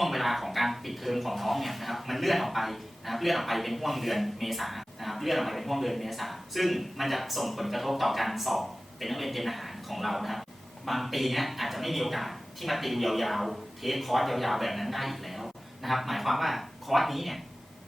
ห่วงเวลาของการปิดเทอมของน้องเนี่ยนะครับมันเลื่อนออกไปนะครับเลื่อนออกไปเป็นห่วงเดือนเมษานะครับเลื่อนออกไปเป็นห่วงเดือนเมษาซึ่งมันจะส่งผลกระทบต่อการสอบเป็นนักเรียนเตรียมทหารของเรานะครับบางปีเนี่ยอาจจะไม่มีโอกาสที่มาติวยาวๆ เทคคอร์สยาวๆแบบนั้นได้อีกแล้วนะครับหมายความว่าคอร์สนี้เนี่ย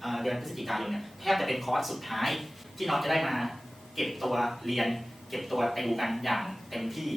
เอ่อเดือนพฤศจิกายนเนี่ยแทบจะเป็นคอร์สสุดท้ายที่น้องจะได้มาเก็บตัวเรียน เก็บตัวติวกันอย่างเต็มที่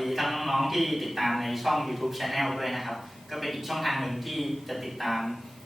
ดีทั้งน้องๆที่ติดตามในช่อง YouTube Channel ด้วยนะครับ ก็เป็นอีกช่องทางหนึ่งที่จะติดตาม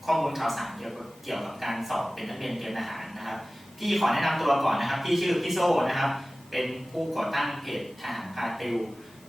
ข้อมูลข่าวสารเกี่ยวกับเกี่ยวกับการสอบเป็นนักเรียนเตรียมทหารนะครับพี่ขอแนะนำตัวก่อนนะครับพี่ชื่อพี่โซ่นะครับ เป็นผู้ก่อตั้งเพจทหารพาติว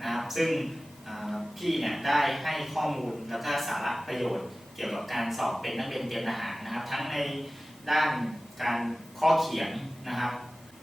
นะครับ ซึ่งพี่เนี่ยได้ให้ข้อมูลแล้วก็สาระประโยชน์ เกี่ยวกับการสอบเป็นนักเรียนเตรียมทหารนะครับ ทั้งในด้านการข้อเขียนนะครับ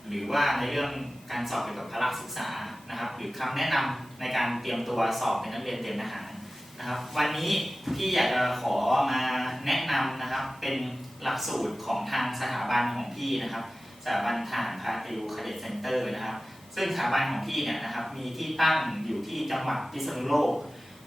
หรือว่าในเรื่องการสอบเกี่ยวกับพละศึกษา นะครับหรือคำแนะนำในการเตรียมตัวสอบเป็นนักเรียนเตรียมทหารนะครับวันนี้พี่อยากจะขอมาแนะนำนะครับเป็นหลักสูตรของทางสถาบันของพี่นะครับสถาบันทหารพาติวคาเดตเซ็นเตอร์นะครับ ซึ่งสถาบันของพี่เนี่ยนะครับมีที่ตั้งอยู่ที่จังหวัดพิษณุโลก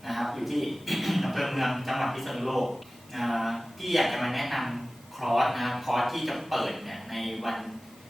นะครับอยู่ที่อำเภอเมืองจังหวัดพิษณุโลกพี่อยากจะมาแนะนำคอร์สนะครับคอร์สที่จะเปิดเนี่ยในวัน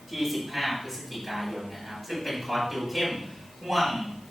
ที่ 15 พฤศจิกายนนะครับ ซึ่งเป็นคอร์สติวเข้ม ห่วง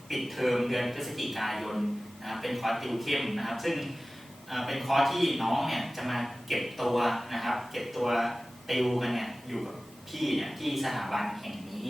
ปิดเทอมเดือนพฤศจิกายนนะครับเป็นคอร์สติวเข้มนะครับ ซึ่งเป็นคอร์สที่น้องเนี่ยจะมาเก็บตัวนะครับ เก็บตัวติวกันเนี่ยอยู่กับพี่เนี่ยที่สถาบันแห่งนี้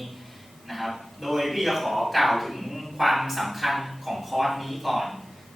นะครับ โดยพี่จะขอกล่าวถึงความสำคัญของคอร์สนี้ก่อน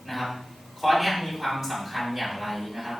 นะครับ คอร์สเนี้ยมีความสำคัญอย่างไรนะครับ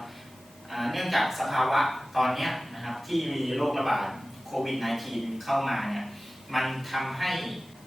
เนื่องจากสภาวะตอนเนี้ยนะครับที่มีโรคระบาดโควิด -19 เข้ามาเนี่ยมันทำให้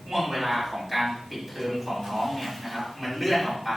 ห่วงเวลาของการปิดเทอมของน้องเนี่ยนะครับมันเลื่อนออกไป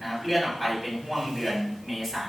นะครับเลื่อนออกไปเป็นห่วงเดือนเมษา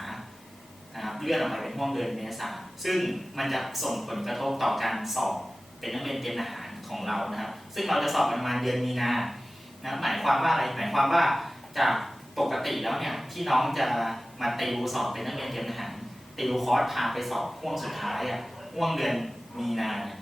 นะครับเลื่อนออกไปเป็นห่วงเดือนเมษาซึ่งมันจะส่งผลกระทบต่อการสอบเป็นนักเรียนเตรียมทหารของเรานะครับ ซึ่งเราจะสอบประมาณเดือนมีนานะหมายความว่าอะไรหมายความว่าจากปกติแล้วเนี่ยที่น้องจะมาติวสอบเป็นนักเรียนเตรียมทหารติวคอร์สพาไปสอบห่วงสุดท้ายอะห่วงเดือนมีนาเนี่ย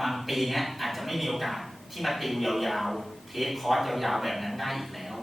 บางปีเนี้ยอาจจะไม่มีโอกาส ที่มาติวยาวๆ เทคคอร์สยาวๆ แบบนั้นได้อีกแล้ว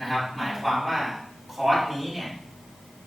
นะครับ หมายความว่าคอร์สนี้เนี่ย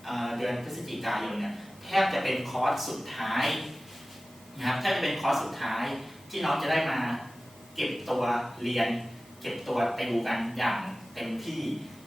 เเดือนพฤศจิกายนเนี่ยแทบจะเป็นคอร์สสุดท้ายนะครับแทบจะเป็นคอร์สสุดท้ายที่น้องจะได้มาเก็บตัวเรียน เก็บตัวติวกันอย่างเต็มที่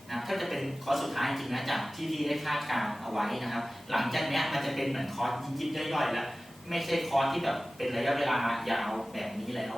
นะครับถ้าจะเป็นคอร์สสุดท้ายจริงนะจากที่พี่ได้คาดการเอาไว้นะครับ หลังจากนี้มันจะเป็นเหมือนคอร์สยิบย่อยๆแล้ว ไม่ใช่คอร์สที่แบบเป็นระยะเวลายาวแบบนี้แล้ว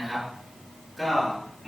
นะครับ ก็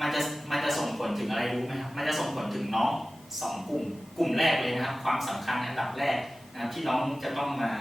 มันจะมันจะส่งผลถึงอะไรรู้ไหมครับ มันจะส่งผลถึงน้องสองกลุ่ม กลุ่มแรกเลยนะครับ ความสำคัญอันดับแรกนะครับที่น้องจะต้องมา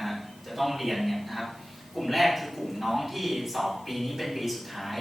จะต้องเรียนเนี่ยนะครับ กลุ่มแรกคือกลุ่มน้องที่สอบปีนี้เป็นปีสุดท้าย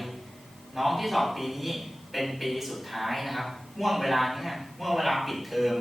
น้องที่สอบปีนี้เป็นปีสุดท้ายนะครับห่วงเวลาเนี้ห่วงเวลาปิดเทอม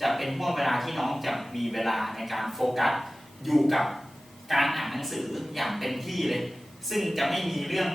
จะเป็นห่วงเวลาที่น้องจะมีเวลาในการโฟกัสอยู่กับการอ่านหนังสืออย่างเต็มที่เลย ซึ่งจะไม่มีเรื่อง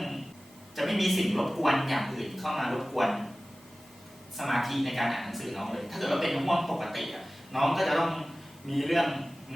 จะไม่มีสิ่งรบกวนอย่างอื่นเข้ามารบกวนสมาธิในการอ่านหนังสือน้องเลย ถ้าเกิดว่าเป็นห่วงปกติอะน้องก็จะต้องมีเรื่อง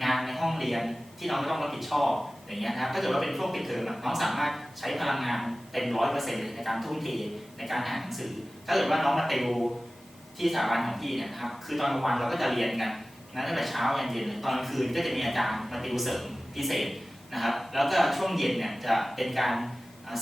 งานในห้องเรียนที่น้องจะต้องรับผิดชอบอย่างเงี้ยนะครับถ้าเกิดว่าเป็นช่วงปิดเทอมน้องสามารถใช้พลังงานเต็มร้อยเปอร์เซ็นต์ในการทุ่มเทในการอ่านหนังสือ ถ้าเกิดว่าน้องมาติวที่สถาบันของพี่เนี่ยนะครับ คือตอนกลางวันเราก็จะเรียนกันนะตั้งแต่เช้ายันเย็นเลยตอนกลางคืนก็จะมีอาจารย์มาติวเสริมพิเศษนะครับ แล้วก็ช่วงเย็นเนี่ยจะเป็นการ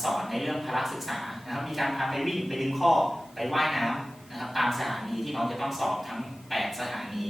สอนในเรื่องพละศึกษานะครับมีการพาไปวิ่งไปดึงข้อไปว่ายน้ำนะครับตามสถานีที่น้องจะต้องสอบทั้ง 8 สถานี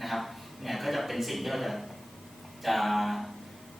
นะครับเนี่ยก็จะเป็นสิ่งที่เราจะจะ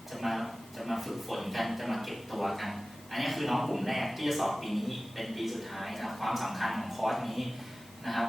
จะมาจะมาฝึกฝนกันจะมาเก็บตัวกัน อันนี้คือน้องกลุ่มแรกที่จะสอบปีนี้เป็นปีสุดท้ายนะครับความสำคัญของคอร์สนี้นะครับ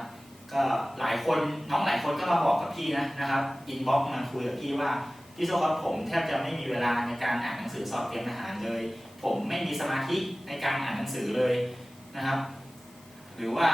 ก็หลายคนน้องหลายคนก็มาบอกกับพี่นะนะครับอินบ็อกซ์มาคุยกับพี่ว่าพี่โซครับผมแทบจะไม่มีเวลาในการอ่านหนังสือสอบเตรียมทหารเลย ผมไม่มีสมาธิในการอ่านหนังสือเลยนะครับ หรือว่า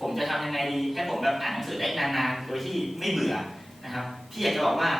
ผมจะทำยังไงดีให้ผมแบบอ่านหนังสือได้นานๆ โดยที่ไม่เบื่อนะครับพี่อยากจะบอกว่า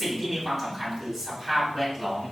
สิ่งที่มีความสำคัญคือสภาพแวดล้อม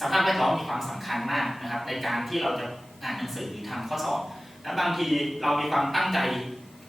สภาพแวดล้อมมีความสำคัญมากนะครับ ในการที่เราจะอ่านหนังสือหรือทำข้อสอบ แล้วบางทีเรามีความตั้งใจ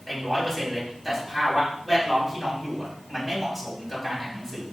เต็มร้อยเปอร์เซ็นต์เลย แต่สภาวะแวดล้อมที่น้องอยู่มันไม่เหมาะสมกับการอ่านหนังสือ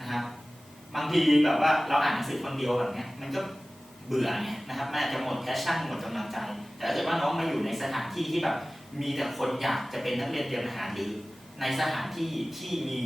นะครับ บางทีแบบว่าเราอ่านหนังสือคนเดียวแบบเนี้ยมันก็เบื่อไงนะครับมันอาจจะหมดแพชชั่นหมดกำลังใจ แต่ถ้าเกิดว่าน้องมาอยู่ในสถานที่ที่แบบมีแต่คนอยากจะเป็นนักเรียนเตรียมทหารหรือ ในสถานที่ที่มี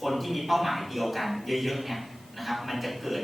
คนที่มีเป้าหมายเดียวกัน เยอะๆเนี่ยนะครับ มันจะเกิด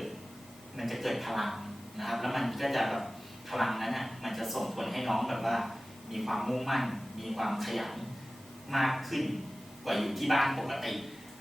มันจะเกิดพลังนะครับ แล้วมันก็จะแบบพลังนั้นน่ะมันจะส่งผลให้น้องแบบว่า มีความมุ่งมั่น มีความขยันมากขึ้นกว่าอยู่ที่บ้านปกติ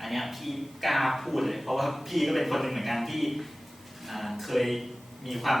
อันนี้พี่กล้าพูดเลย เพราะว่าพี่ก็เป็นคนหนึ่งเหมือนกันที่เคยมีความ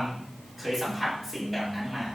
เคยสัมผัสสิ่งแบบนั้นมา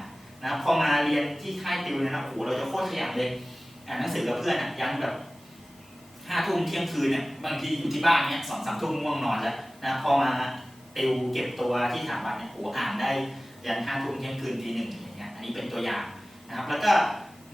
นะพอมาเรียนที่ค่ายติวเนี่ยนะโอ้โหเราจะโคตรขยันเลยอ่านหนังสือกับเพื่อนอะยังแบบห้าทุ่มเที่ยงคืนเนี่ยบางทีอยู่ที่บ้านเนี่ยสองสามทุ่มง่วงนอนแล้วนะพอมาติวเก็บตัวที่สถาบันเนี่ยโอ้โหอ่านได้ยันห้าทุ่มเที่ยงคืนทีหนึ่งอย่างเงี้ยอันนี้เป็นตัวอย่างนะครับ แล้วก็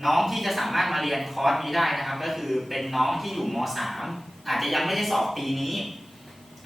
น้องที่จะสามารถมาเรียนคอร์สนี้ได้นะครับ ก็คือเป็นน้องที่อยู่มสาม อาจจะยังไม่ได้สอบปีนี้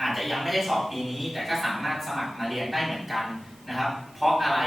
อาจจะยังไม่ได้สอบปีนี้ แต่ก็สามารถสมัครมาเรียนได้เหมือนกันนะครับ เพราะอะไร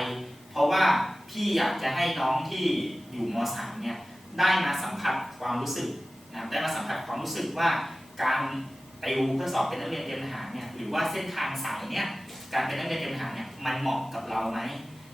เพราะว่าพี่อยากจะให้น้องที่อยู่ม .3 เนี่ยได้มาสัมผัสความรู้สึกนะครับได้มาสัมผัสความรู้สึกว่าการติวเพื่อสอบเป็นนักเรียนเตรียมทหารเนี่ยหรือว่าเส้นทางสายเนี่ยการเป็นนักเรียนเตรียมทหารเนี่ยมันเหมาะกับเราไหม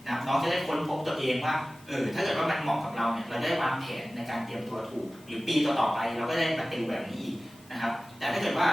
นะครับน้องจะได้ค้นพบตัวเองว่าเออถ้าเกิดว่ามันเหมาะกับเราเนี่ยเราได้วางแผนในการเตรียมตัวถูก หรือปีต่อๆไปเราก็ได้มาติวแบบนี้อีก นะครับ แต่ถ้าเกิดว่า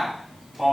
พอ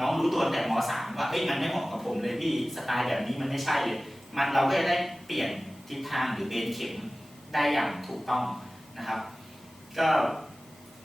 น้องรู้ตัวแต่มสามว่าเอ้ยมันไม่เหมาะกับผมเลยพี่สไตล์แบบนี้มันไม่ใช่เลย มันเราก็จะได้เปลี่ยนทิศทางหรือเบนเข็มได้อย่างถูกต้องนะครับ ก็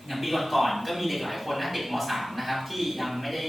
อย่างปีก่อนๆก็มีเด็กหลายคนนะเด็กมสามนะครับ ที่ยังไม่ได้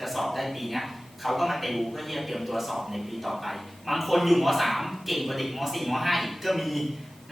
จะสอบได้ปีนี้เขาก็มาติวเพื่อที่จะเตรียมตัวสอบในปีต่อไปบางคนอยู่มสามเก่งกว่าเด็กมสี่มห้าอีกก็มี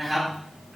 นะครับ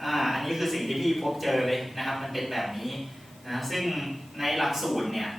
อ่าอันนี้คือสิ่งที่พี่พบเจอเลยนะครับ มันเป็นแบบนี้ นะซึ่งในหลักสูตรเนี่ย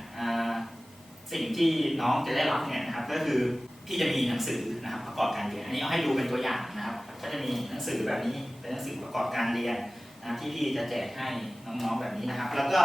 สิ่งที่น้องจะได้รับเนี่ยนะครับก็คือพี่จะมีหนังสือนะครับประกอบการเรียนอันนี้เอาให้ดูเป็นตัวอย่างนะครับ ก็จะมีหนังสือแบบนี้เป็นหนังสือประกอบการเรียนนะที่พี่จะแจกให้น้องๆแบบนี้นะครับ แล้วก็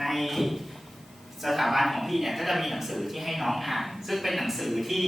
ในสถาบันของพี่เนี่ยก็จะมีหนังสือที่ให้น้องอ่าน ซึ่งเป็นหนังสือที่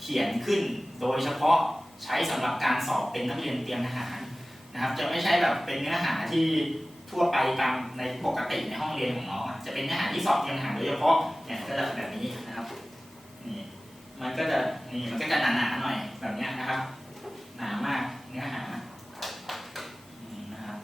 เขียนขึ้นโดยเฉพาะใช้สำหรับการสอบเป็นนักเรียนเตรียมทหารนะครับ จะไม่ใช่แบบเป็นเนื้อหาที่ ทั่วไปตามในปกติในห้องเรียนของน้องอะจะเป็นเนื้อหาที่สอบเตรียมทหารโดยเฉพาะเนี่ยก็จะแบบนี้นะครับนี่มันก็จะนี่มันก็จะหนาๆหน่อยแบบนี้นะครับ หนามากเนื้อหานะครับ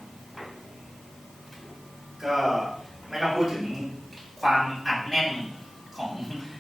ก็ไม่ต้องพูดถึงความอัดแน่นของ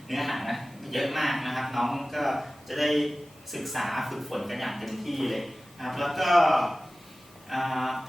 เนื้อหานะเยอะมากนะครับ น้องก็จะได้ศึกษาฝึกฝนกันอย่างเต็มที่เลยนะครับ แล้วก็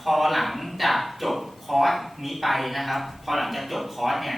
พอหลังจากจบคอร์สนี้ไปนะครับ พอหลังจากจบคอร์สเนี่ย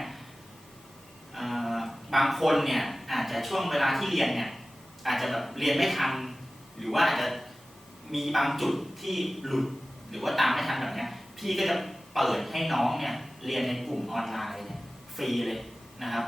บางคนเนี่ยอาจจะช่วงเวลาที่เรียนเนี่ยอาจจะแบบเรียนไม่ทัน หรือว่าอาจจะมีบางจุดที่หลุด หรือว่าตามไม่ทันแบบเนี้ยพี่ก็จะเปิดให้น้องเนี่ยเรียนในกลุ่มออนไลน์เนี่ยฟรีเลยนะครับ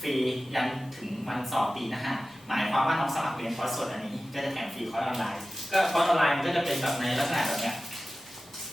ฟรียันถึงวันสอบปีหนะฮะหมายความว่าน้องสมัครเรียนคอร์สสดอันนี้ ก็จะแถมฟรีคอร์สออนไลน์ก็คอร์สออนไลน์มันก็จะเป็นแบบในลักษณะแบบเนี้ย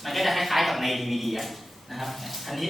มันก็จะคล้ายๆกับใน DVD อะนะครับอันนี้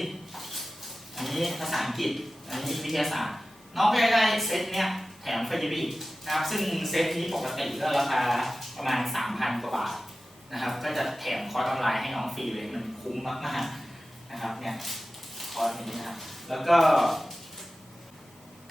อันนี้ภาษาอังกฤษ อันนี้วิทยาศาสตร์ น้องก็จะได้เซตเนี้ยแถมฟรีไปอีกนะครับ ซึ่งเซตนี้ปกติก็ราคาประมาณ 3,000 กว่าบาทนะครับ ก็จะแถมคอร์สออนไลน์ให้น้องฟรีเลย มันคุ้มมากๆนะครับเนี่ยคอร์สนี้นะครับ แล้วก็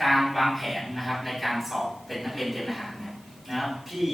การวางแผนนะครับในการสอบเป็นนักเรียนเตรียมทหารเนี่ยนะครับ พี่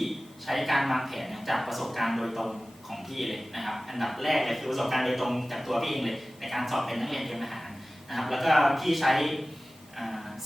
ใช้การวางแผนเนี่ยจากประสบการณ์โดยตรง ของพี่เลยนะครับ อันดับแรกเลยคือประสบการณ์โดยตรงจากตัวพี่เองเลย ในการสอบเป็นนักเรียนเตรียมทหารนะครับ แล้วก็พี่ใช้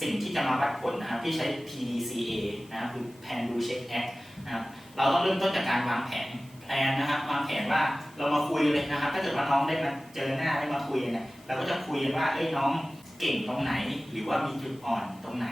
สิ่งที่จะมาวัดผลนะครับพี่ใช้ PDCA นะครับคือ Plan Do Check Act นะครับเราต้องเริ่มต้นจากการวางแผนแผนนะครับวางแผนว่าเรามาคุยเลยนะครับ ถ้าเกิดว่าน้องได้มาเจอหน้าได้มาคุยกันเนี่ยเราก็จะคุยว่าเอ้ยน้องเก่งตรงไหน หรือว่ามีจุดอ่อนตรงไหน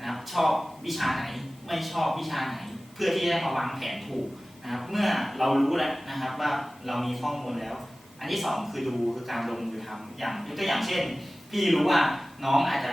นะครับ ชอบวิชาไหนไม่ชอบวิชาไหน เพื่อที่จะได้มาวางแผนถูก นะครับเมื่อเรารู้แล้วนะครับว่าเรามีข้อมูลแล้ว อันที่สองคือดูคือการลงมือทำอย่างยกตัวอย่างเช่น พี่รู้ว่าน้องอาจจะ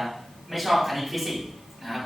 ไม่ชอบคณิตฟิสิกส์นะครับ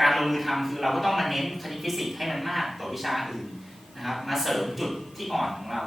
การลงมือทำคือเราก็ต้องมาเน้นคณิตฟิสิกส์ให้มันมากกว่าวิชาอื่นนะครับมาเสริมจุดที่อ่อนของเรา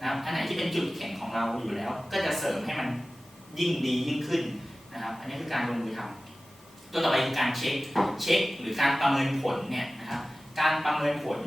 นะครับอันไหนที่เป็นจุดแข็งของเราอยู่แล้ว ก็จะเสริมให้มันยิ่งดียิ่งขึ้นนะครับอันนี้คือการลงมือทำตัวต่อไปคือการเช็คเช็คหรือการประเมินผลเนี่ยนะครับการประเมินผล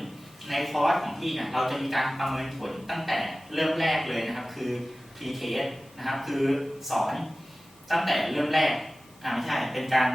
ในคอร์สของพี่เนี่ยเราจะมีการประเมินผลตั้งแต่เริ่มแรกเลยนะครับ คือ pre test นะครับคือสอนตั้งแต่เริ่มแรกอ่าไม่ใช่เป็นการ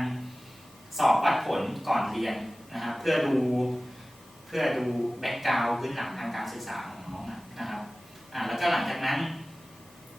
สอบวัดผลก่อนเรียนนะครับ เพื่อดูเพื่อดูแบ็กกราวด์พื้นหลังทางการศึกษาของน้องนะครับอ่าแล้วก็หลังจากนั้น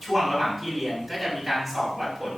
ช่วงระหว่างที่เรียนก็จะมีการสอบวัดผล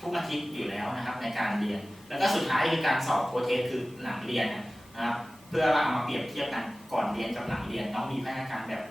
ทุกอาทิตย์อยู่แล้วนะครับ ในการเรียน แล้วก็สุดท้ายคือการสอบโปรเทสคือหลังเรียนนะครับ เพื่อเอามาเปรียบเทียบกัน ก่อนเรียนกับหลังเรียนน้องมีพัฒนาการแบบ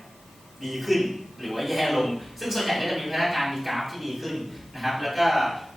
ดีขึ้น หรือว่าแย่ลง ซึ่งส่วนใหญ่ก็จะมีพัฒนาการมีกราฟที่ดีขึ้นนะครับ แล้วก็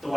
ตัว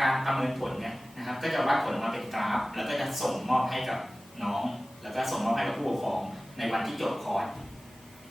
การประเมินผลเนี่ยนะครับ ก็จะวัดผลออกมาเป็นกราฟ แล้วก็จะส่งมอบให้กับน้อง แล้วก็ส่งมอบให้กับผู้ปกครองในวันที่จบคอร์ส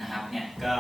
นะครับเนี่ยก็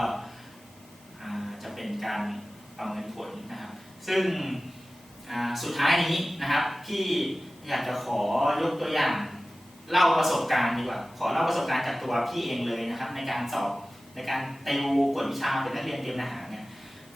จะเป็นการประเมินผลนะครับ ซึ่งสุดท้ายนี้นะครับพี่อยากจะขอยกตัวอย่าง เล่าประสบการณ์ดีกว่า ขอเล่าประสบการณ์จากตัวพี่เองเลยนะครับ ในการสอบในการติวกฎวิชาเป็นนักเรียนเตรียมทหารเนี่ย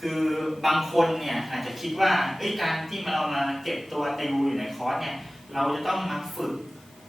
คือบางคนเนี่ยอาจจะคิดว่าเอ้ยการที่เรามาเก็บตัวติวอยู่ในคอร์สเนี่ยเราจะต้องมาฝึก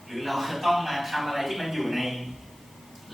หรือเราจะต้องมาทำอะไรที่มันอยู่ใน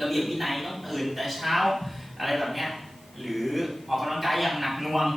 ระเบียบวินัยต้องตื่นแต่เช้าอะไรแบบเนี้ยหรือออกกำลังกายอย่างหนักหน่วง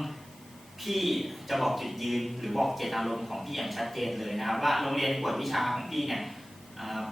พี่จะบอกจุดยืน หรือบอกเจตนารมณ์ของพี่อย่างชัดเจนเลยนะครับ ว่าโรงเรียนกวดวิชาของพี่เนี่ย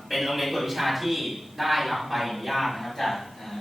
เป็นโรงเรียนกวดวิชาที่ได้รับใบอนุญาตนะครับจาก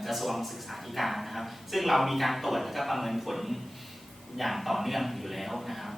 กระทรวงศึกษาธิการนะครับ ซึ่งเรามีการตรวจและก็ประเมินผลอย่างต่อเนื่องอยู่แล้วนะครับ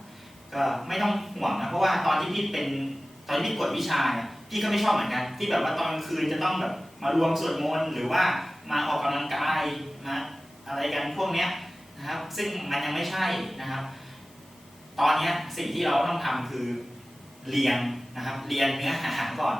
ก็ไม่ต้องห่วงนะเพราะว่าตอนที่พี่เป็นตอนที่กวดวิชาเนี่ยพี่ก็ไม่ชอบเหมือนกัน ที่แบบว่าตอนกลางคืนจะต้องแบบมารวมสวดมนต์หรือว่ามาออกกำลังกายมาอะไรกันพวกเนี้ยนะครับ ซึ่งมันยังไม่ใช่นะครับ ตอนเนี้ยสิ่งที่เราต้องทำคือเรียนนะครับ เรียนเนื้อหาก่อน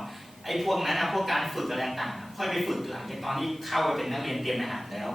อ้พวกนั้นนะพวกการฝึกอะไรต่างๆค่อยไปฝึกหลังจากตอนที่เข้าไปเป็นนักเรียนเตรียมทหารแล้ว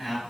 นะครับ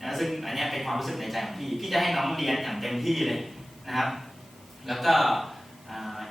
นะซึ่งอันนี้เป็นความรู้สึกในใจของพี่พี่จะให้น้องเรียนอย่างเต็มที่เลยนะครับ แล้วก็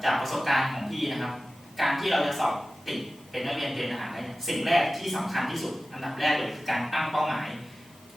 จากประสบการณ์ของพี่นะครับ การที่เราจะสอบติดเป็นนักเรียนเตรียมทหารได้เนี่ยสิ่งแรกที่สำคัญที่สุดอันดับแรกเลยคือการตั้งเป้าหมาย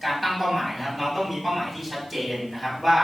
การตั้งเป้าหมายนะครับน้องต้องมีเป้าหมายที่ชัดเจนนะครับ ว่า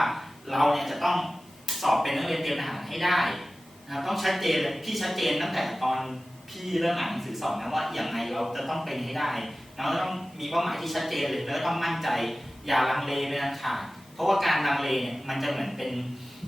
เราเนี่ยจะต้องสอบเป็นนักเรียนเตรียมทหารให้ได้นะครับต้องชัดเจนพี่ชัดเจนตั้งแต่ตอน พี่เริ่มอ่านหนังสือสอนนะว่าอย่างไรเราจะต้องเป็นให้ได้เราต้องมีเป้าหมายที่ชัดเจนเลยแล้วต้องมั่นใจอย่าลังเลเป็นอันขาดเพราะว่าการลังเลเนี่ยมันจะเหมือนเป็น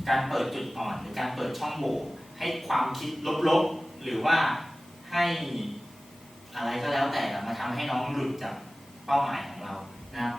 การเปิดจุดอ่อน หรือการเปิดช่องโหว่ให้ความคิดลบๆหรือว่าให้อะไรก็แล้วแต่มาทำให้น้องหลุดจากเป้าหมายของเรานะครับ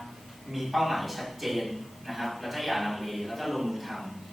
มีเป้าหมายชัดเจนนะครับ แล้วก็อย่าลังเลแล้วก็ลงมือท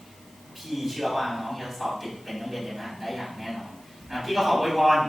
ำพี่เชื่อว่าน้องจะสอบติดเป็นนักเรียนเตรียมทหารได้อย่างแน่นอน นะพี่ก็ขออวยพร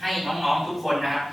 ให้น้องๆทุกคนนะครับ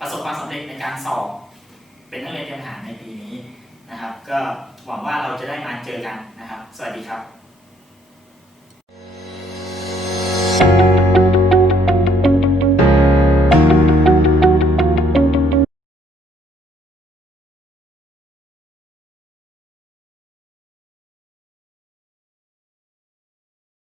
ประสบความสำเร็จในการสอบ เป็นนักเรียนเตรียมทหารในปีนี้นะครับ ก็หวังว่าเราจะได้มาเจอกันนะครับ สวัสดีครับ